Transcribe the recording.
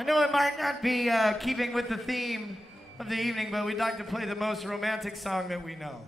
I know it might not be uh, keeping with the theme of the evening, but we'd like to play the most romantic song that we know.